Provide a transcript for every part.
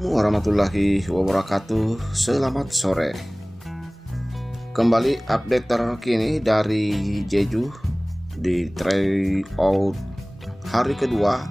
Assalamualaikum warahmatullahi wabarakatuh. Selamat sore. Kembali update terkini dari Jeju Di tryout hari kedua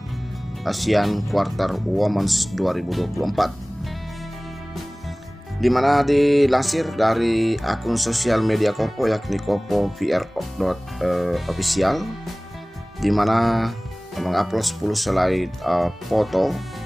ASEAN Quarter Women's 2024 Di mana dilansir dari akun sosial media Kopo yakni Kopo VR uh, official Di mana mengupload 10 slide uh, foto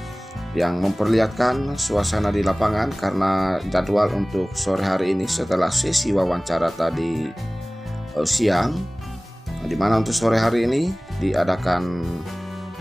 yang memperlihatkan suasana di lapangan karena jadwal untuk sore hari ini setelah sesi wawancara tadi uh, siang di mana untuk sore hari ini diadakan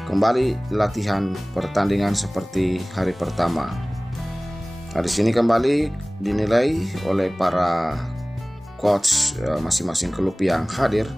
kembali latihan pertandingan seperti hari pertama. Nah, di sini kembali dinilai oleh para coach uh, masing-masing klub yang hadir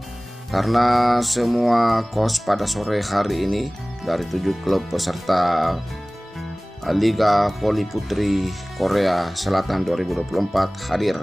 karena semua coach pada sore hari ini dari tujuh klub peserta Liga Voli Putri Korea Selatan 2024 hadir.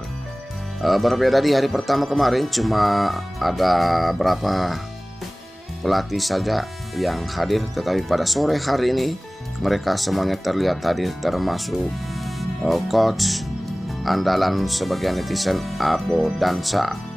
Eh, berbeda di hari pertama kemarin cuma ada berapa pelatih saja yang hadir tetapi pada sore hari ini mereka semuanya terlihat hadir termasuk eh, coach andalan sebagian netizen Abo Dansa.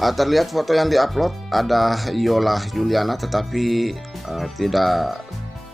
Uh, terlihat foto yang diupload ada Yola Juliana tetapi tidak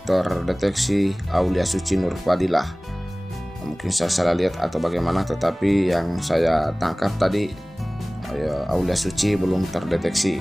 terdeteksi Aulia Suci Nur Fadilah. Mungkin saya salah lihat atau bagaimana tetapi yang saya tangkap tadi Aulia Suci belum terdeteksi.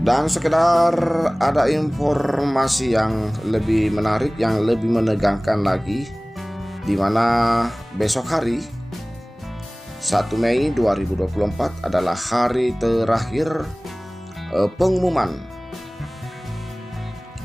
Dan sekedar ada informasi yang lebih menarik yang lebih menegangkan lagi di mana besok hari 1 Mei 2024 adalah hari terakhir eh, pengumuman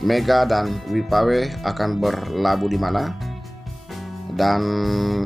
Mega dan Wipawe akan berlabuh di mana. Dan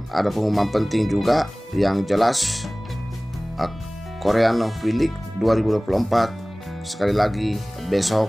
ada pengumuman penting juga yang jelas Korean V-League 2024 sekali lagi besok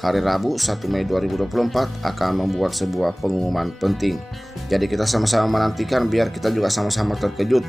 hari Rabu 1 Mei 2024 akan membuat sebuah pengumuman penting. Jadi kita sama-sama menantikan biar kita juga sama-sama terkejut.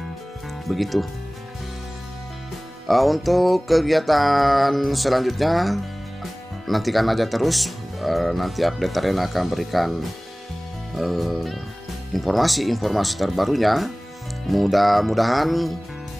Begitu. Uh, untuk kegiatan selanjutnya nantikan aja terus Eh, nanti update arena akan berikan eh, informasi-informasi uh, terbarunya. Mudah-mudahan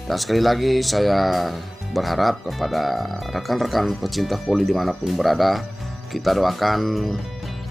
dan sekali lagi saya berharap kepada rekan-rekan pecinta voli di mana pun berada kita doakan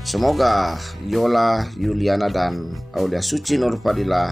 semoga Yola Yuliana dan Aulia Suci Nur Fadila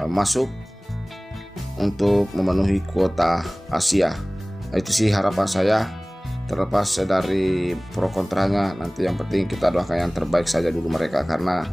uh, masuk untuk memenuhi kuota Asia. Itu sih harapan saya terlepas dari pro kontranya nanti yang penting kita doakan yang terbaik saja dulu mereka karena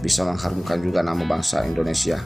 bisa mengharumkan juga nama bangsa Indonesia.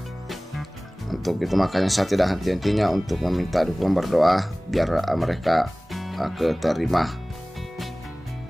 Untuk itu makanya saya tidak henti-hentinya untuk meminta dukungan berdoa biar mereka uh, keterima.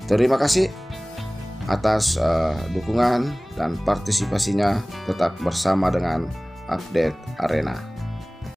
Terima kasih atas uh, dukungan dan partisipasinya tetap bersama dengan update arena